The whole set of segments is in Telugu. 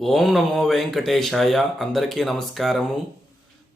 ఓం నమో వెంకటేశాయ. అందరికీ నమస్కారము.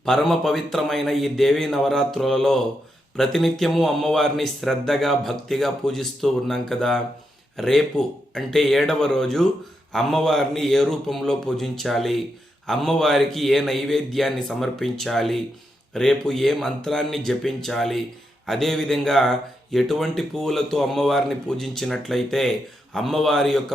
పరమ పవిత్రమైన ఈ దేవీ నవరాత్రులలో ప్రతినిత్యము అమ్మవారిని శ్రద్ధగా భక్తిగా పూజిస్తూ ఉన్నాం కదా. రేపు అంటే ఏడవ రోజు అమ్మవారిని ఏ రూపంలో పూజించాలి? అమ్మవారికి ఏ నైవేద్యాన్ని సమర్పించాలి? రేపు ఏ మంత్రాన్ని జపించాలి? అదేవిధంగా ఎటువంటి పువ్వులతో అమ్మవారిని పూజించినట్లయితే అమ్మవారి యొక్క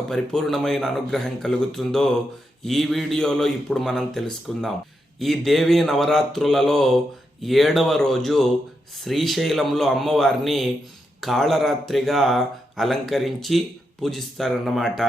పరిపూర్ణమైన అనుగ్రహం కలుగుతుందో ఈ వీడియోలో ఇప్పుడు మనం తెలుసుకుందాం. ఈ దేవి నవరాత్రులలో ఏడవ రోజు శ్రీశైలంలో అమ్మవారిని కాళరాత్రిగా అలంకరించి పూజిస్తారన్నమాట.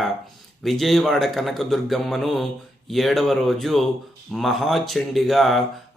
విజయవాడ కనకదుర్గమ్మను ఏడవ రోజు మహాచండిగా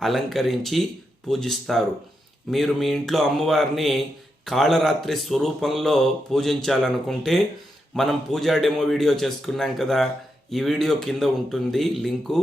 అలంకరించి పూజిస్తారు. మీరు మీ ఇంట్లో అమ్మవారిని కాళరాత్రి స్వరూపంలో పూజించాలనుకుంటే మనం పూజా డెమో వీడియో చేసుకున్నాం కదా ఈ వీడియో కింద ఉంటుంది లింకు.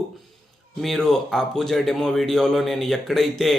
మీరు ఆ పూజా డెమో వీడియోలో నేను ఎక్కడైతే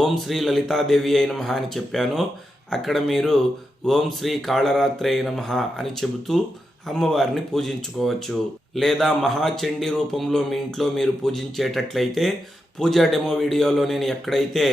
ఓం శ్రీ లలితాదేవి అయిన మహా అని చెప్పానో అక్కడ మీరు ఓం శ్రీ కాళరాత్రి అయిన మహా అని చెబుతూ అమ్మవారిని పూజించుకోవచ్చు. లేదా మహాచండీ రూపంలో మీ ఇంట్లో మీరు పూజించేటట్లయితే పూజా డెమో వీడియోలో నేను ఎక్కడైతే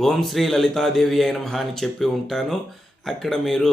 ఓం శ్రీ లలితాదేవి అయిన మహా అని చెప్పి ఉంటానో అక్కడ మీరు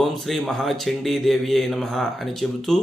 ఓం శ్రీ మహాచండీదేవి అయి నమ అని చెబుతూ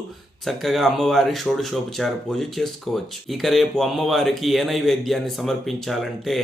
చక్కగా అమ్మవారి షోడశోపచార పూజ చేసుకోవచ్చు. ఇక రేపు అమ్మవారికి ఏ నైవేద్యాన్ని సమర్పించాలంటే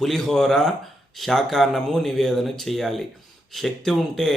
పులిహోర శాకాన్నము నివేదన చేయాలి. శక్తి ఉంటే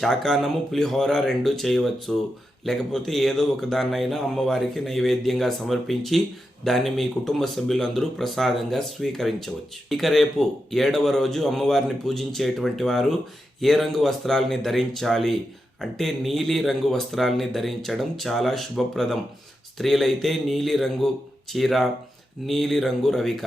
శాకాన్నము పులిహోర రెండు చేయవచ్చు. లేకపోతే ఏదో ఒక దాన్నైనా అమ్మవారికి నైవేద్యంగా సమర్పించి దాన్ని మీ కుటుంబ సభ్యులందరూ ప్రసాదంగా స్వీకరించవచ్చు. ఇక రేపు ఏడవ రోజు అమ్మవారిని పూజించేటువంటి వారు ఏ రంగు వస్త్రాలని ధరించాలి? అంటే నీలి రంగు వస్త్రాలని ధరించడం చాలా శుభప్రదం. స్త్రీలైతే నీలి రంగు చీర నీలి రంగు రవిక.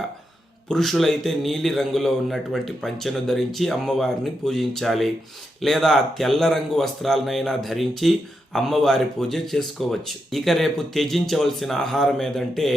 పురుషులైతే నీలి రంగులో ఉన్నటువంటి పంచెను ధరించి అమ్మవారిని పూజించాలి. లేదా తెల్ల రంగు వస్త్రాలనైనా ధరించి అమ్మవారి పూజ చేసుకోవచ్చు. ఇక రేపు త్యజించవలసిన ఆహారం ఏదంటే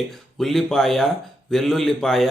ఉల్లిపాయ వెల్లుల్లిపాయ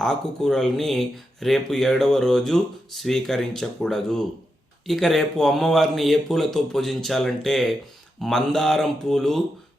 ఆకుకూరల్ని రేపు ఏడవ రోజు స్వీకరించకూడదు. ఇక రేపు అమ్మవారిని ఏ పూలతో పూజించాలంటే మందారం పూలు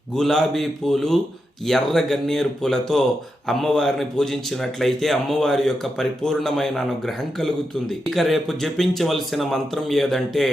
గులాబీ పూలు ఎర్ర గన్నేరు పూలతో అమ్మవారిని పూజించినట్లయితే అమ్మవారి యొక్క పరిపూర్ణమైన అనుగ్రహం కలుగుతుంది. ఇక రేపు జపించవలసిన మంత్రం ఏదంటే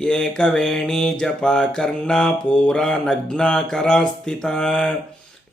ఏకవేణి జపాకర్ణ పూరా నగ్నాకరా స్థిత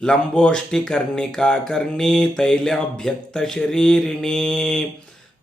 లంబోష్టి కర్ణికా కర్ణి తైలాభ్యక్త శరీరిణి.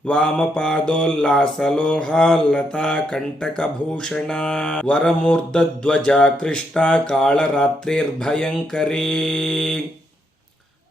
వామపాదోల్లాసలోహాల్లతా కంటకభూషణ వరమూర్ధధ్వజ కృష్ణ కాళరాత్రిర్భయంకరీ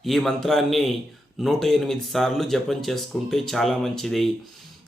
ఈ మంత్రాన్ని నూట ఎనిమిది సార్లు జపం చేసుకుంటే చాలా మంచిది.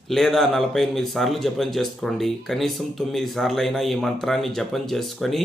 లేదా నలభై ఎనిమిది సార్లు జపం చేసుకోండి. కనీసం తొమ్మిది సార్లు అయినా ఈ మంత్రాన్ని జపం చేసుకొని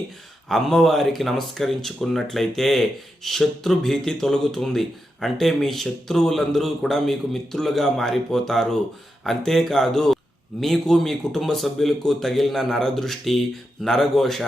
అమ్మవారికి నమస్కరించుకున్నట్లయితే శత్రుభీతి తొలగుతుంది. అంటే మీ శత్రువులందరూ కూడా మీకు మిత్రులుగా మారిపోతారు. అంతేకాదు మీకు మీ కుటుంబ సభ్యులకు తగిలిన నరదృష్టి నరఘోష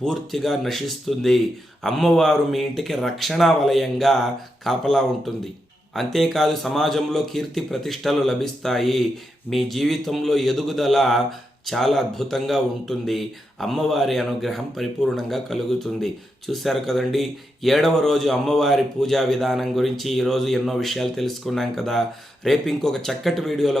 పూర్తిగా నశిస్తుంది. అమ్మవారు మీ ఇంటికి రక్షణ వలయంగా కాపలా ఉంటుంది. అంతేకాదు సమాజంలో కీర్తి ప్రతిష్టలు లభిస్తాయి. మీ జీవితంలో ఎదుగుదల చాలా అద్భుతంగా ఉంటుంది. అమ్మవారి అనుగ్రహం పరిపూర్ణంగా కలుగుతుంది. చూశారు కదండి? ఏడవ రోజు అమ్మవారి పూజా విధానం గురించి ఈరోజు ఎన్నో విషయాలు తెలుసుకున్నాం కదా. రేపు ఇంకొక చక్కటి వీడియోలో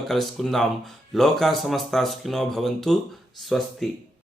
కలుసుకుందాం. లోకా సమస్త సుఖినో భవంతు స్వస్తి.